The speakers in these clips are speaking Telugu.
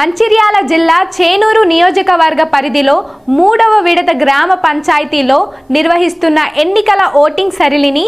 మంచిర్యాల జిల్లా చేనూరు నియోజకవర్గ పరిధిలో మూడవ విడత గ్రామ పంచాయతీలో నిర్వహిస్తున్న ఎన్నికల ఓటింగ్ సరళిని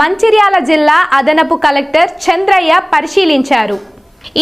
మంచిర్యాల జిల్లా అదనపు కలెక్టర్ చంద్రయ్య పరిశీలించారు.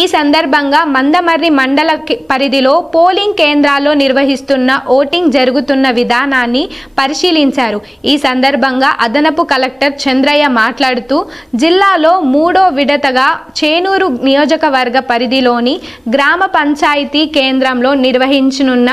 ఈ సందర్భంగా మందమర్రి మండల పరిధిలో పోలింగ్ కేంద్రాల్లో నిర్వహిస్తున్న ఓటింగ్ జరుగుతున్న విధానాన్ని పరిశీలించారు. ఈ సందర్భంగా అదనపు కలెక్టర్ చంద్రయ్య మాట్లాడుతూ జిల్లాలో మూడో విడతగా చేనూరు నియోజకవర్గ పరిధిలోని గ్రామ పంచాయతీ కేంద్రంలో నిర్వహించనున్న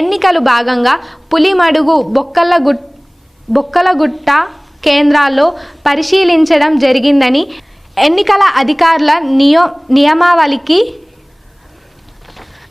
ఎన్నికలు భాగంగా పులిమడుగు బొక్కలగుట్ బొక్కలగుట్ట కేంద్రాల్లో పరిశీలించడం జరిగిందని ఎన్నికల అధికారుల నియో నియమావళికి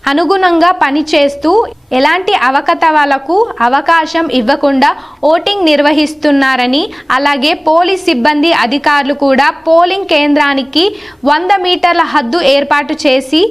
అనుగుణంగా పనిచేస్తూ ఎలాంటి అవకతవాలకు అవకాశం ఇవ్వకుండా ఓటింగ్ నిర్వహిస్తున్నారని అలాగే పోలీస్ సిబ్బంది అధికారులు కూడా పోలింగ్ కేంద్రానికి వంద మీటర్ల హద్దు ఏర్పాటు చేసి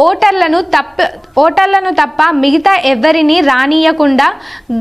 ఓటర్లను తప్ప ఓటర్లను తప్ప మిగతా ఎవరిని రానియకుండా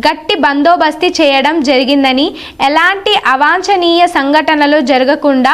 గట్టి బందోబస్తీ చేయడం జరిగిందని ఎలాంటి అవాంఛనీయ సంఘటనలు జరగకుండా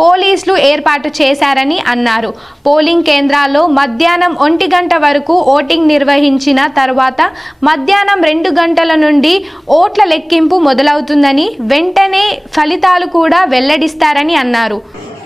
పోలీసులు ఏర్పాటు చేశారని అన్నారు. పోలింగ్ కేంద్రాల్లో మధ్యాహ్నం ఒంటి గంట వరకు ఓటింగ్ నిర్వహించిన తర్వాత మధ్యాహ్నం రెండు గంటల నుండి ఓట్ల లెక్కింపు మొదలవుతుందని వెంటనే ఫలితాలు కూడా వెల్లడిస్తారని అన్నారు.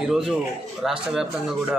ఈరోజు రాష్ట్ర వ్యాప్తంగా కూడా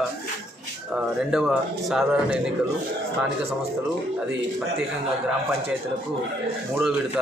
రెండవ సాధారణ ఎన్నికలు స్థానిక సంస్థలు అది ప్రత్యేకంగా గ్రామ పంచాయతీలకు మూడో విడత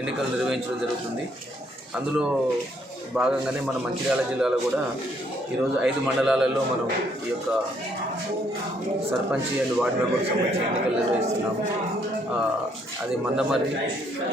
ఎన్నికలు నిర్వహించడం జరుగుతుంది. అందులో భాగంగానే మన మంచిర్యాల జిల్లాలో కూడా ఈరోజు ఐదు మండలాలలో మనం ఈ యొక్క సర్పంచ్ అండ్ వార్డు మెంబర్కి సంబంధించిన ఎన్నికలు నిర్వహిస్తున్నాము అది మందమర్రి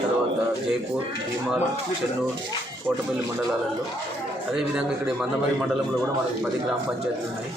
తర్వాత జైపూర్ భీమాల్ చెన్నూరు కోటపల్లి మండలాలలో. అదేవిధంగా ఇక్కడ మందమరి మందమర్రి మండలంలో కూడా మనకు పది గ్రామ పంచాయతీలు ఉన్నాయి.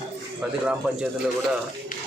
పది గ్రామ పంచాయతీల్లో కూడా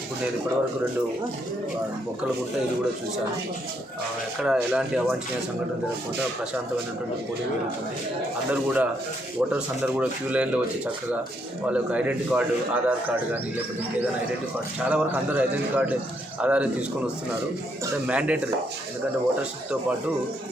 ఇప్పుడు నేను ఇప్పటివరకు రెండు మొక్కలు గుట్ట ఇది కూడా చూశాను. ఎక్కడ ఎలాంటి అవాంఛనీయ సంఘటన జరగకుండా ప్రశాంతమైనటువంటి పోలింగ్ జరుగుతుంది. అందరూ కూడా ఓటర్స్ అందరూ కూడా క్యూ లైన్లో వచ్చి చక్కగా వాళ్ళ యొక్క ఐడెంటిటీ కార్డు ఆధార్ కార్డు కానీ లేకపోతే ఇంకేదైనా ఐడెంటిటీ కార్డు చాలా వరకు అందరూ ఐడెంటిటీ కార్డు ఆధార్ తీసుకొని వస్తున్నారు. అంటే మ్యాండేటరీ ఎందుకంటే ఓటర్స్తో పాటు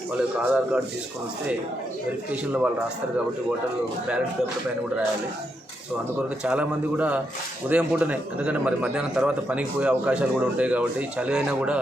వాళ్ళ యొక్క ఆధార్ కార్డు తీసుకొని వస్తే వెరిఫికేషన్లో వాళ్ళు రాస్తారు కాబట్టి ఓటర్లు బ్యాలెట్ పేపర్ పైన కూడా రాయాలి. సో అందుకొరకు చాలామంది కూడా ఉదయం పూటనే ఎందుకంటే మరి మధ్యాహ్నం తర్వాత పనికి పోయే అవకాశాలు కూడా ఉంటాయి కాబట్టి చలి అయినా కూడా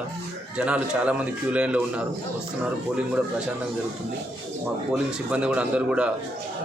జనాలు చాలామంది క్యూ లైన్లో ఉన్నారు వస్తున్నారు. పోలింగ్ కూడా ప్రశాంతంగా జరుగుతుంది. మా పోలింగ్ సిబ్బంది కూడా అందరూ కూడా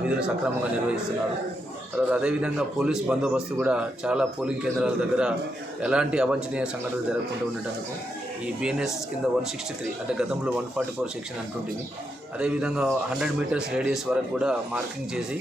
విధులు సక్రమంగా నిర్వహిస్తున్నారు. తర్వాత అదేవిధంగా పోలీస్ బందోబస్తు కూడా చాలా పోలింగ్ కేంద్రాల దగ్గర ఎలాంటి అవాంఛనీయ సంఘటనలు జరగకుండా ఉండటానికి ఈ బిఎన్ఎస్ కింద వన్ సిక్స్టీ త్రీ అంటే గతంలో వన్ ఫార్టీ ఫోర్ సెక్షన్ అంటుంటుంది అదేవిధంగా హండ్రెడ్ మీటర్స్ రేడియస్ వరకు కూడా మార్కింగ్ చేసి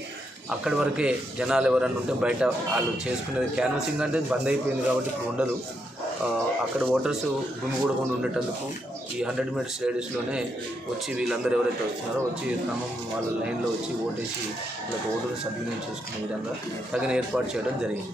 అక్కడి వరకే జనాలు ఎవరన్నా ఉంటే బయట వాళ్ళు చేసుకునేది క్యాన్వసింగ్ అంటే బంద్ అయిపోయింది కాబట్టి ఇప్పుడు ఉండదు. అక్కడ ఓటర్స్ గుమిగూడకుండా ఉండేటందుకు ఈ హండ్రెడ్ మీటర్స్ రేడియస్లోనే వచ్చి వీళ్ళందరూ ఎవరైతే వస్తున్నారో వచ్చి క్రమం వాళ్ళ లైన్లో వచ్చి ఓటేసి వాళ్ళకి ఓటును సద్వినియోగం చేసుకునే విధంగా తగిన ఏర్పాటు చేయడం జరిగింది.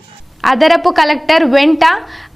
అదనపు కలెక్టర్ వెంట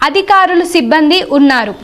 అధికారులు సిబ్బంది ఉన్నారు.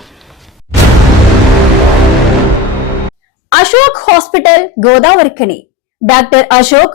Ashok hospital Godavarikhani. Doctor Ashok